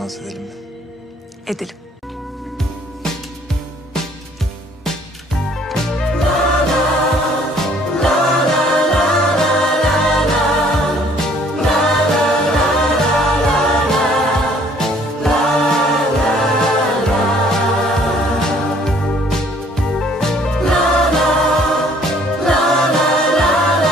dans edelim mi? Edelim.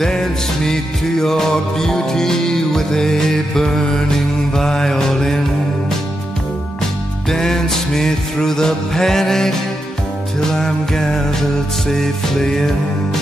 Dance me to your beauty with a burning violin. Dance me through the panic till I'm gathered safely in.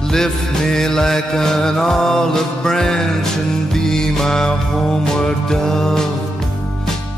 Lift me like an olive branch and be my homeward dove.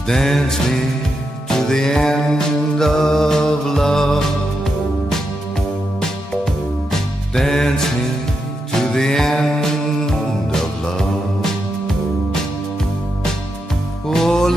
Dance me to the end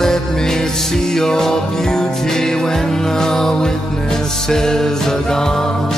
let me see your beauty when the witnesses are gone.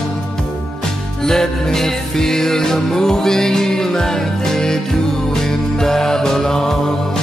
Let me feel you moving like they do in Babylon.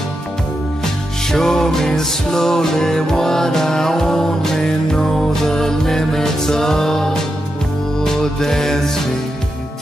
Show me slowly what I only know the limits of. Oh, dance me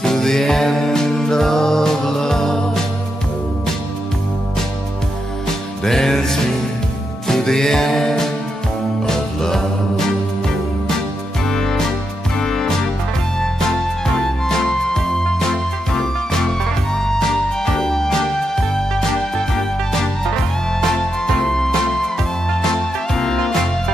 to the end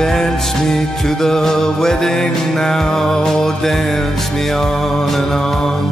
Dance me to the wedding now, dance me on and on.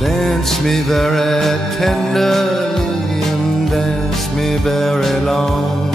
Dance me very tenderly and dance me very long.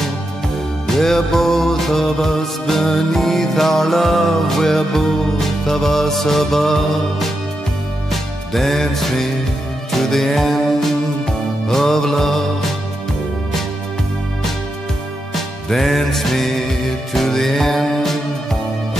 We're both of us beneath our love, we're both of us above. Dance me to the end of love. Dance me to the end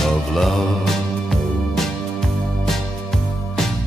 of love.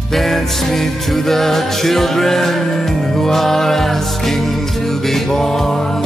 Dance me to the children who are asking to be born.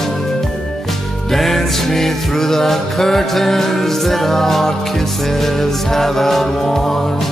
Dance me through the curtains that our kisses have outworn.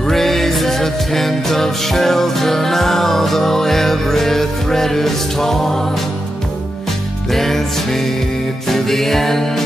Raise a tent of shelter now, though every thread is torn. Dance me the end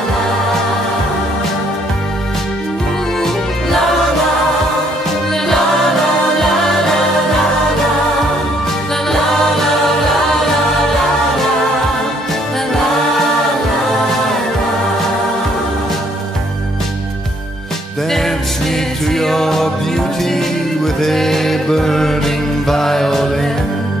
with a burning violin.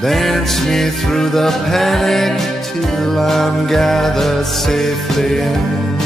Dance me through the panic till I'm gathered safely in.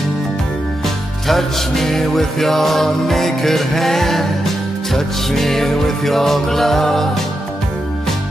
Touch me with your naked hand, touch me with your glove.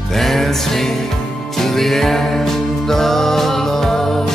Dance me to the end of love.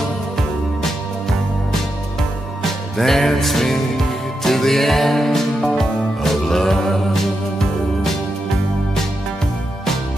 Dance me to the end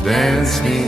Dance me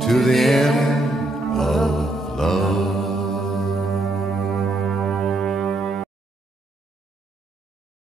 to the end of love.